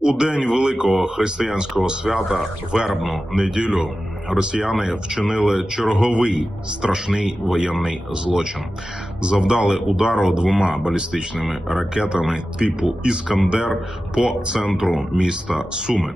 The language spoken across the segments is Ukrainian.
У день великого християнського свята вербну неділю росіяни вчинили черговий страшний воєнний злочин. Завдали удару двома балістичними ракетами типу Іскандер по центру міста Суми.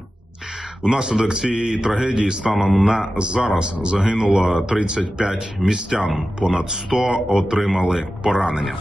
Внаслідок цієї трагедії станом на зараз загинуло 35 містян, понад 100 отримали поранення.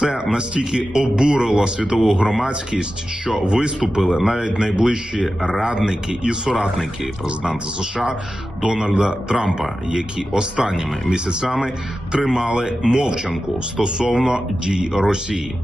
Це настільки обурило світову громадськість, що виступили навіть найближчі радники і соратники президента США Дональда Трампа, які останніми місяцями тримали мовчанку стосовно дій Росії.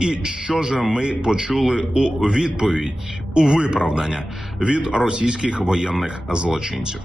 І що ж ми почули у відповідь у виправдання від російських воєнних злочинців?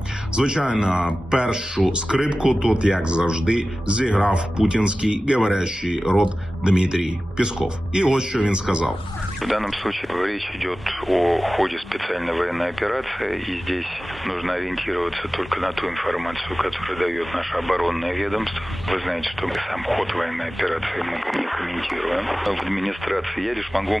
Звичайно, першу скрипку тут, як завжди, зіграв путінський говорящий рот Дмитрій Пісков. І ось що він сказав: В данном случае речь идет о ходе специальной военной операции, и здесь нужно ориентироваться только на ту информацию, которую дает наше оборонное ведомство. Вы знаете, что мы сам ход военной операции мы не комментируем. В администрации я лишь могу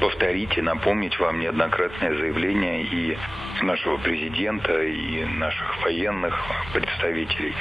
повторить и напомнить вам неоднократное заявление и нашего президента, и наших военных представителей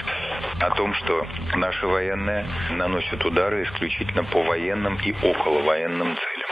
о том, что наши военные наносят удары исключительно по военным и околовоенным целям.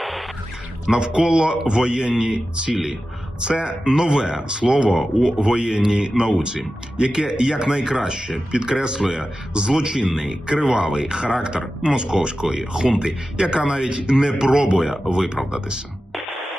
навколо воєнні цілі. Це нове слово у воєнній науці, яке якнайкраще підкреслює злочинний кривавий характер московської хунти, яка навіть не пробує виправдатися.